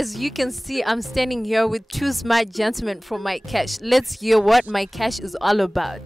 as you can see, I'm standing here with two smart gentlemen from My Cash. Let's hear what My Cash is all about.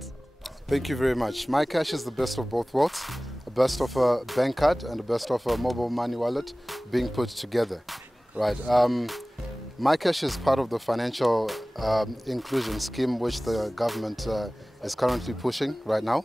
Thank you very much. My Cash is the best of both worlds, a best of a bank card and a best of a mobile money wallet being put together. Right. Um, My Cash is part of the financial um, inclusion scheme which the government uh, is currently pushing right now.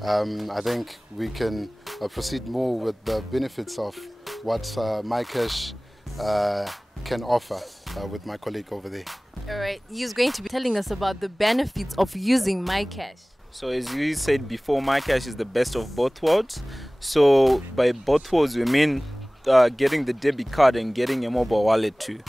Um, I think we can uh, proceed more with the benefits of what uh, My Cash uh, can offer uh, with my colleague over there. All right, he's going to be telling us about the benefits of using My Cash. So as you said before, MyCash is the best of both worlds. So by both worlds, we mean uh, getting the debit card and getting a mobile wallet too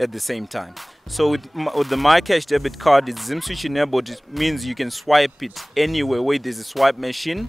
at the same time. So with, with the MyCash debit card, it's ZimSwitch enabled. It means you can swipe it anywhere where there's a swipe machine.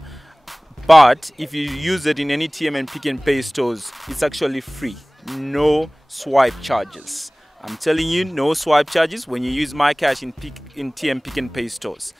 But if you use it in any TM and Pick and Pay stores, it's actually free. No swipe charges. I'm telling you, no swipe charges when you use MyCash in, Pick, in TM Pick and Pay stores.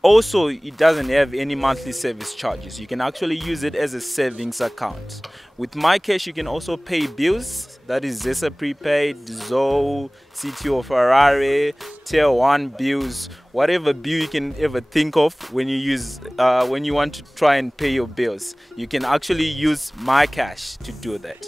Also, it doesn't have any monthly service charges. You can actually use it as a savings account. With MyCash, you can also pay bills. That is Zesa Prepaid, Zoe, CTO Ferrari, TelOne bills, whatever bill you can ever think of when you use uh, when you want to try and pay your bills. You can actually use MyCash to do that.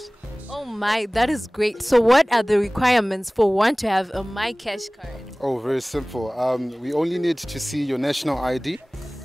Oh my, that is great. So what are the requirements for one to have a My Cash card? Oh, very simple. Um, we only need to see your national ID,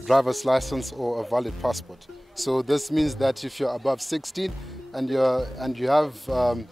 driver's license or a valid passport. So this means that if you're above 16 and, you're, and you have um,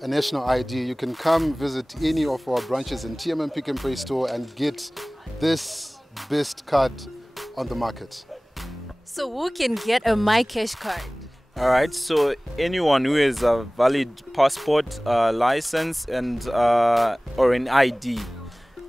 a national ID, you can come visit any of our branches in TMM Pick and Pay store and get this best card on the market. So who can get a My Cash card? All right, so anyone who has a valid passport, uh, license, and uh, or an ID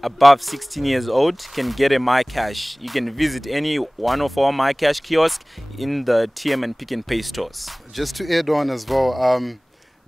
above 16 years old can get a MyCash. You can visit any one of our MyCash kiosks in the TM and Pick and Pay stores. Just to add on as well, um,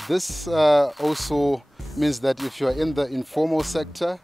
this uh, also means that if you're in the informal sector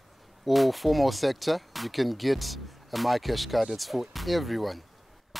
or formal sector, you can get a MyCash card. It's for everyone.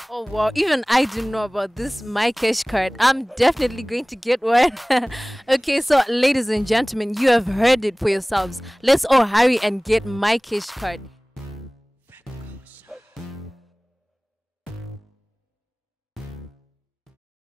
Oh wow, even I didn't know about this My Cash card. I'm definitely going to get one. okay, so ladies and gentlemen, you have heard it for yourselves. Let's all hurry and get My Cash card.